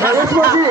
त्यसपछि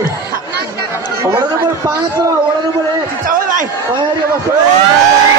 वडा नंबर पाँच वडा नंबर एक। तयारी अवस्था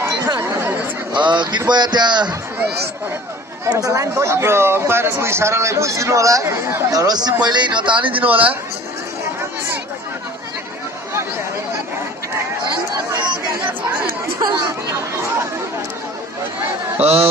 अ, कृपया त्यहाँ हाम्रो अम्पायरको इसारालाई बुझिदिनु होला रस्सी पहिल्यै नतानिदिनु होला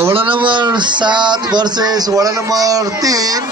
वडा नम्बर सात भर्सेस वडा नम्बर तिन।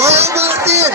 ඔයාම තියෙන.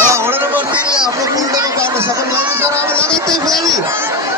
ආ ඕන නම්බර් තියෙන අපේ කුල්ඩේ කාර්ය සකන් ගාන කරාම ළඟට ඉතින් ෆැමි.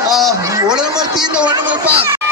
ආ ඕන නම්බර් තියෙන ඕන නම්බර් 5